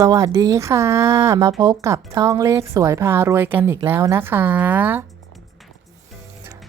สวัสดีค่ะ มาพบกับช่องเลขสวยพารวยกันอีกแล้วนะคะ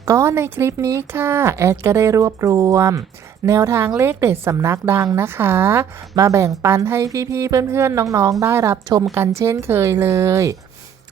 ก็ในคลิปนี้ค่ะ แอดก็ได้รวบรวม แนวทางเลขเด็ดสำนักดังนะคะ มาแบ่งปันให้พี่ๆเพื่อนๆน้องๆ ได้รับชมกันเช่นเคยเลย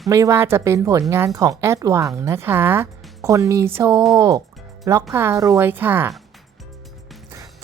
ไม่ว่าจะเป็นผลงานของแอดหวังนะคะ คนมีโชค ล็อกพารวยค่ะ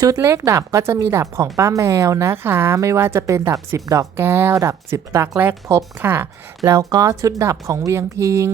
ชุดเลขดับก็จะมีดับของป้าแมวนะคะ ไม่ว่าจะเป็นดับ 10 ดอกแก้ว ดับ 10 รักแรกพบค่ะ แล้วก็ชุดดับของเวียงพิง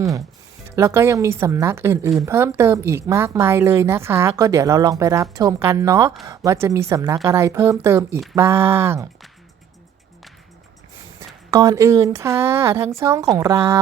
แล้วก็ยังมีสำนักอื่นๆ เพิ่มเติมอีกมากมายเลยนะคะ ก็เดี๋ยวเราลองไปรับชมกันเนาะว่าจะมีสำนักอะไรเพิ่มเติมอีกบ้าง ก่อนอื่นค่ะ ทั้งช่องของเรา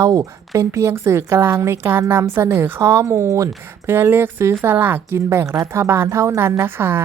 เป็นเพียงสื่อกลางในการนำเสนอข้อมูล เพื่อเลือกซื้อสลากกินแบ่งรัฐบาลเท่านั้นนะคะ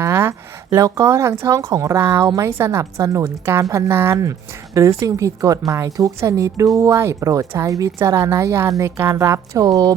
แล้วก็ทางช่องของเราไม่สนับสนุนการพนัน หรือสิ่งผิดกฎหมายทุกชนิดด้วย โปรดใช้วิจารณญาณในการรับชม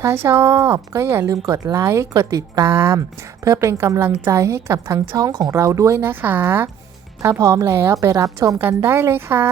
ถ้าชอบก็อย่าลืมกดไลค์กดติดตาม เพื่อเป็นกำลังใจให้กับทางช่องของเราด้วยนะคะ ถ้าพร้อมแล้วไปรับชมกันได้เลยค่ะ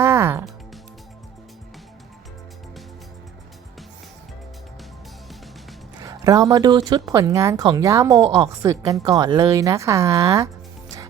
เรามาดูชุดผลงานของย่าโมออกศึกกันก่อนเลยนะคะ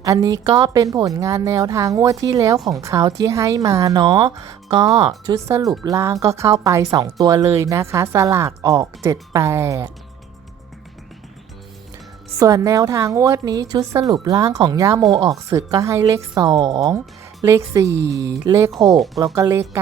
อันนี้ก็เป็นผลงานแนวทางงวดที่แล้วของเขาที่ให้มาเนาะ ก็ชุดสรุปล่างก็เข้าไป 2 ตัวเลยนะคะ สลากออก 78 ส่วนแนวทางงวดนี้ชุดสรุปล่างของย่าโมออกศึกก็ให้เลข 2 เลข 4 เลข 6 แล้วก็เลข 9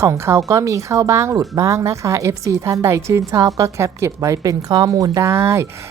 ของเขาก็มีเข้าบ้างหลุดบ้างนะคะ FC ท่านใดชื่นชอบก็แคปเก็บไว้เป็นข้อมูลได้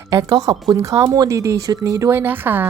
แอดก็ขอบคุณข้อมูลดีๆ ชุดนี้ด้วยนะคะ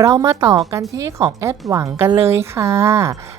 เรามาต่อกันที่ของแอดหวังกันเลยค่ะ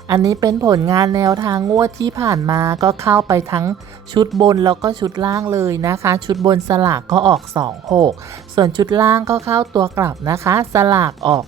อันนี้เป็นผลงานแนวทางงวดที่ผ่านมาก็เข้าไปทั้งชุดบนแล้วก็ชุดล่างเลยนะคะ ชุดบนสลากก็ออก 26 ส่วนชุดล่างก็เข้าตัวกลับนะคะ สลากออก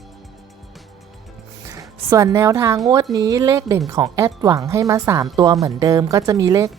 78ส่วนแนวทางงวดนี้เลขเด่นของแอดหวังให้มา 3 ตัวเหมือนเดิมก็จะมีเลข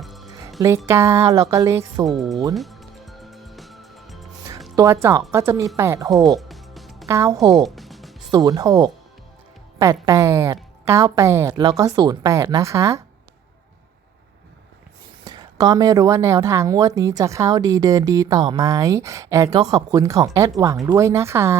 8 เลข 9 แล้วก็เลข 0 ตัวเจาะก็จะมี 86 96 06 88 98 แล้วก็ 08 นะคะ ก็ไม่รู้ว่าแนวทางงวดนี้จะเข้าดีเดินดีต่อไหมแอดก็ขอบคุณของแอดหวังด้วยนะคะ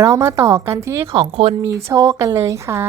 เรามาต่อกันที่ของคนมีโชคกันเลยค่ะ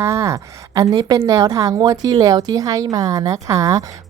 อันนี้เป็นแนวทางงวดที่แล้วที่ให้มานะคะ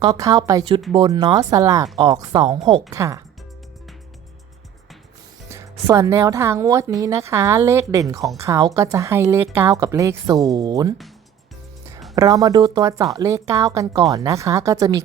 ก็เข้าไปชุดบนเนาะสลากออก 26 ค่ะ ส่วนแนวทางงวดนี้นะคะ เลขเด่นของเขาก็จะให้เลข 9 กับเลข 0 เรามาดูตัวเจาะเลข 9 กันก่อนนะคะ ก็จะมี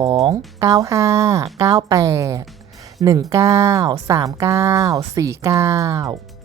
92 95 98 19 39 49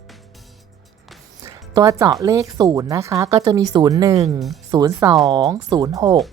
ตัวเจาะเลข0นะคะ ก็จะมี 01 02 06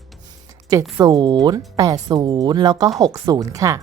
70 80 แล้วก็ 60 ค่ะ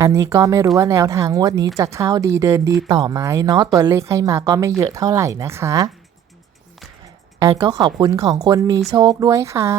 อันนี้ก็ไม่รู้ว่าแนวทางงวดนี้จะเข้าดีเดินดีต่อไหมเนาะตัวเลขให้มาก็ไม่เยอะเท่าไหร่นะคะ แอดก็ขอบคุณของคนมีโชคด้วยค่ะ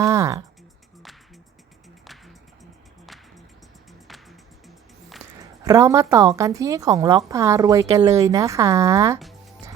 เรามาต่อกันที่ของล็อกพารวยกันเลยนะคะ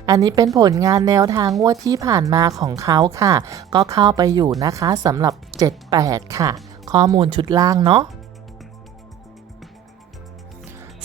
อันนี้เป็นผลงานแนวทางงวดที่ผ่านมาของเขาค่ะ ก็เข้าไปอยู่นะคะสำหรับ 78 ค่ะ ข้อมูลชุดล่างเนาะ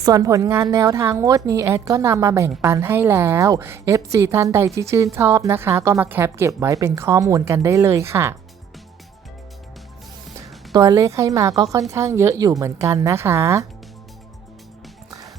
ส่วนผลงานแนวทางงวดนี้แอดก็นำมาแบ่งปันให้แล้ว FC ท่านใดที่ชื่นชอบนะคะ ก็มาแคปเก็บไว้เป็นข้อมูลกันได้เลยค่ะ ตัวเลขให้มาก็ค่อนข้างเยอะอยู่เหมือนกันนะคะ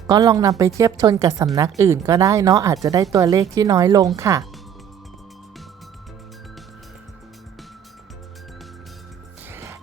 ก็ลองนำไปเทียบชนกับสำนักอื่นก็ได้เนาะอาจจะได้ตัวเลขที่น้อยลงค่ะ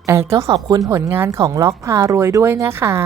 แอดก็ขอบคุณผลงานของล็อกพารวยด้วยนะคะ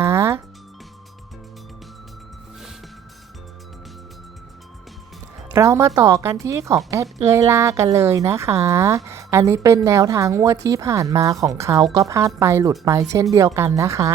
เรามาต่อกันที่ของแอดเอ้ยล่ากันเลยนะคะ อันนี้เป็นแนวทางงวดที่ผ่านมาของเขาก็พลาดไปหลุดไปเช่นเดียวกันนะคะ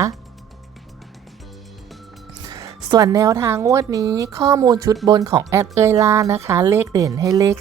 ส่วนแนวทางงวดนี้ข้อมูลชุดบนของแอดเอยล่านะคะ เลขเด่นให้เลข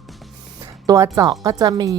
2 ตัวเจาะก็จะมี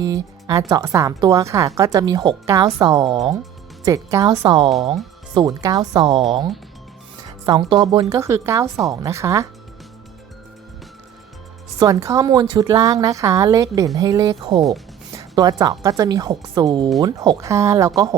อาเจาะ 3 ตัวค่ะ ก็จะมี 692 792 092 2 ตัวบนก็คือ 92 นะคะ ส่วนข้อมูลชุดล่างนะคะ เลขเด่นให้เลข 6 ตัวเจาะก็จะมี 60 65 แล้วก็ 69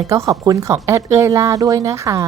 ดก็ขอบคุณของแอดเอ้ยล่าด้วยนะคะ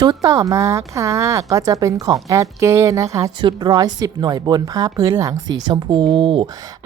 ชุดต่อมาค่ะ ก็จะเป็นของแอดเก้นะคะ ชุด 110 หน่วยบนผ้าพื้นหลังสีชมพู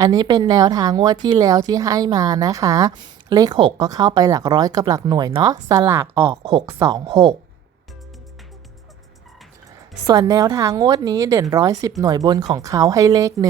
อันนี้เป็นแนวทางงวดที่แล้วที่ให้มานะคะ เลข 6 ก็เข้าไปหลักร้อยกับหลักหน่วยเนาะสลากออก 626ส่วนแนวทางงวดนี้เด่น110หน่วยบนของเขาให้เลข1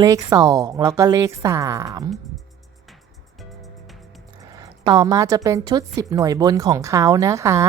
เลข 2 แล้วก็เลข 3 ต่อมาจะเป็นชุด 10 หน่วยบนของเขานะคะ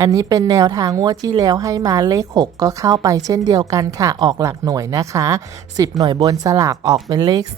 อันนี้เป็นแนวทางงวดที่แล้วให้มาเลข 6 ก็เข้าไปเช่นเดียวกันค่ะ ออกหลักหน่วยนะคะ 10 หน่วยบนสลากออกเป็นเลข 26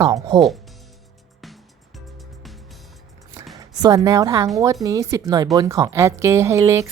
ส่วนแนวทางงวดนี้ 10 หน่วยบนของแอดเก้ให้เลข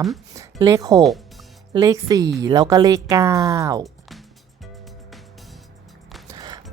3 เลข 6 เลข 4 แล้วก็เลข 9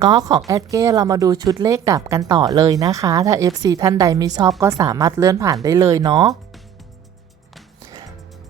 ก็ของแอดเก้เรามาดูชุดเลขดับกันต่อเลยนะคะ ถ้า FC ท่านใดไม่ชอบก็สามารถเลื่อนผ่านได้เลยเนาะ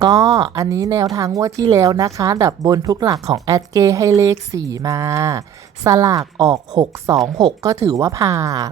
ก็อันนี้แนวทางงวดที่แล้วนะคะ ดับบนทุกหลักของแอดเก้ให้เลข 4 มา สลากออก 626 ก็ถือว่าผ่าน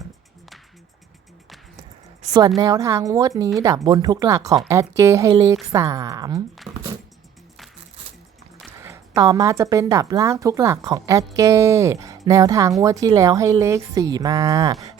ส่วนแนวทางงวดนี้ดับบนทุกหลักของแอดเก้ให้เลข 3 ต่อมาจะเป็นดับล่างทุกหลักของแอดเก้ แนวทางงวดที่แล้วให้เลข 4 มา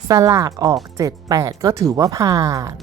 สลากออก 78 ก็ถือว่าผ่าน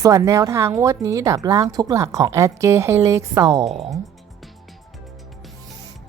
ส่วนแนวทางงวดนี้ดับล่างทุกหลักของแอดเก้ให้เลข 2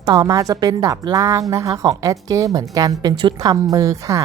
ต่อมาจะเป็นดับล่างนะคะของแอดเก้เหมือนกันเป็นชุดทำมือค่ะ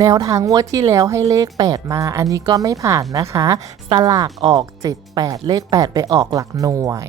แนวทางงวดที่แล้วให้เลข 8 มา อันนี้ก็ไม่ผ่านนะคะ สลากออก 78 เลข 8 ไปออกหลักหน่วย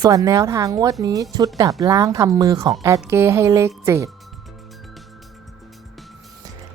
ส่วนแนวทางงวดนี้ชุดดับล่างทำมือของแอดเก้ให้เลข 7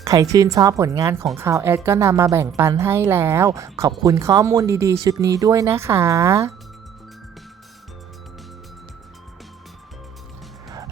ใครชื่นชอบผลงานของเขาแอดก็นำมาแบ่งปันให้แล้ว ขอบคุณข้อมูลดีๆ ชุดนี้ด้วยนะคะ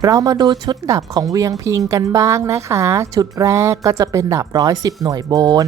เรามาดูชุดดับของเวียงพิงกันบ้างนะคะ ชุดแรกก็จะเป็นดับ 110 หน่วยบน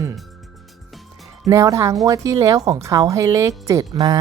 แนวทางงวดที่แล้วของเขาให้เลข 7 มา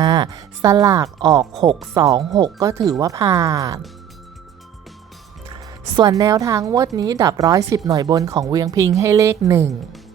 สลากออก 626 ก็ถือว่าผ่านส่วนแนวทางงวดนี้ดับ 110 หน่วยบนของเวียงพิงให้เลข 1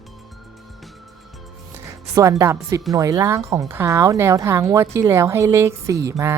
ส่วนดับ 10 หน่วยล่างของเขาแนวทางงวดที่แล้วให้เลข 4 มา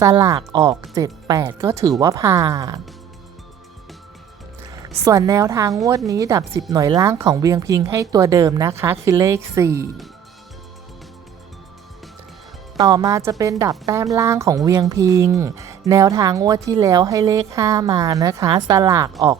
สลากออก 78 ก็ถือว่าผ่านส่วนแนวทางงวดนี้ดับ 10 หน่วยล่างของเวียงพิงให้ตัวเดิมนะคะคือเลข 4 ต่อมาจะเป็นดับแต้มล่างของเวียงพิง แนวทางงวดที่แล้วให้เลข 5 มานะคะ สลากออก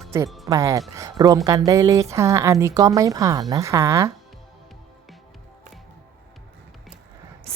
78 รวมกันได้เลข 5 อันนี้ก็ไม่ผ่านนะคะ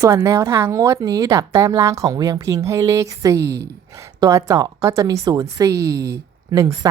ส่วนแนวทางงวดนี้ดับแต้มล่างของเวียงพิงให้เลข 4 ตัวเจาะก็จะมี 0 4 1 3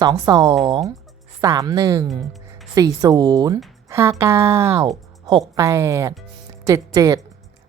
2 2 3 1 4 0 5 9 6 8 7 7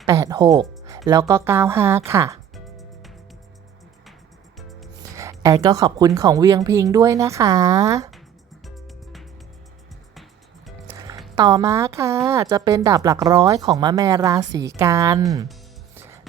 8 6 แล้วก็ 95 ค่ะ แอดก็ขอบคุณของเวียงพิงด้วยนะคะ ต่อมาค่ะ จะเป็นดับหลักร้อยของมะแมราศีกัน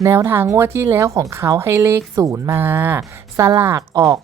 แนวทางงวดที่แล้วของเขาให้เลขศูนย์มา สลากออก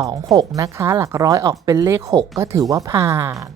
626 นะคะ หลักร้อยออกเป็นเลข 6 ก็ถือว่าผ่าน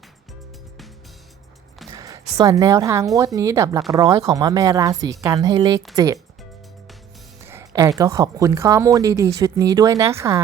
ส่วนแนวทางงวดนี้ดับหลักร้อยของมะแมราศีกันให้เลข 7 แอดก็ขอบคุณข้อมูลดีๆ ชุดนี้ด้วยนะคะ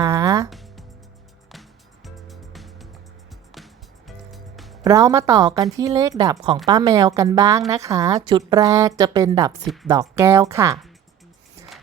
เรามาต่อกันที่เลขดับของป้าแมวกันบ้างนะคะ จุดแรกจะเป็นดับ 10 ดอกแก้วค่ะ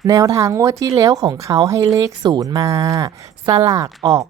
แนวทางงวดที่แล้วของเขาให้เลข0มา สลากออก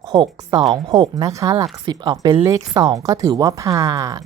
626 นะคะ หลัก 10 ออกเป็นเลข 2 ก็ถือว่าผ่าน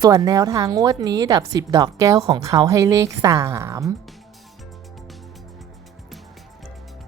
ส่วนแนวทางงวดนี้ดับ 10 ดอกแก้วของเขาให้เลข 3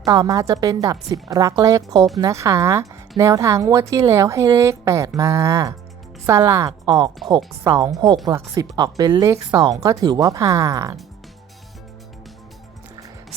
ต่อมาจะเป็นดับ 10 รักเลขพบนะคะ แนวทางงวดที่แล้วให้เลข 8 มา สลากออก 6 2 6 หลัก 10 ออกเป็นเลข 2 ก็ถือว่าผ่าน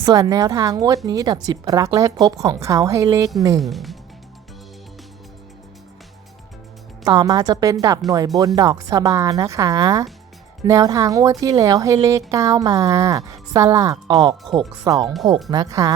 ส่วนแนวทางงวดนี้ดับ 10 รักแรกพบของเขาให้เลข 1 ต่อมาจะเป็นดับหน่วยบนดอกชบานะคะ แนวทางงวดที่แล้วให้เลข 9 มา สลากออก 626 นะคะ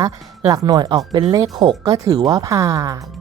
หลักหน่วยออกเป็นเลข 6 ก็ถือว่าผ่าน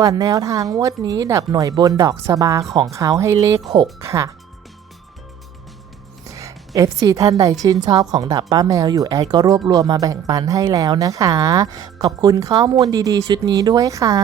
ส่วนแนวทางงวดนี้ดับหน่วยบนดอกสบาของเขาให้เลข 6 ค่ะ FC ท่านใดชื่นชอบของดับป้าแมวอยู่แอดก็รวบรวมมาแบ่งปันให้แล้วนะคะ ขอบคุณข้อมูลดีๆ ชุดนี้ด้วยค่ะ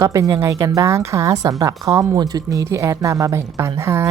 ก็เป็นยังไงกันบ้างคะสำหรับข้อมูลชุดนี้ที่แอดนำมาแบ่งปันให้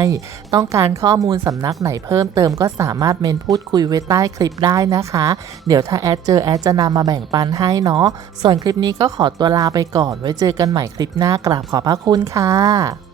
ต้องการข้อมูลสำนักไหนเพิ่มเติมก็สามารถเมนพูดคุยไว้ใต้คลิปได้นะคะ เดี๋ยวถ้าแอดเจอแอดจะนำมาแบ่งปันให้เนาะส่วนคลิปนี้ก็ขอตัวลาไปก่อนไว้เจอกันใหม่คลิปหน้ากราบขอบพระคุณค่ะ